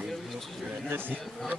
meer lust, je hebt alleen maar wat.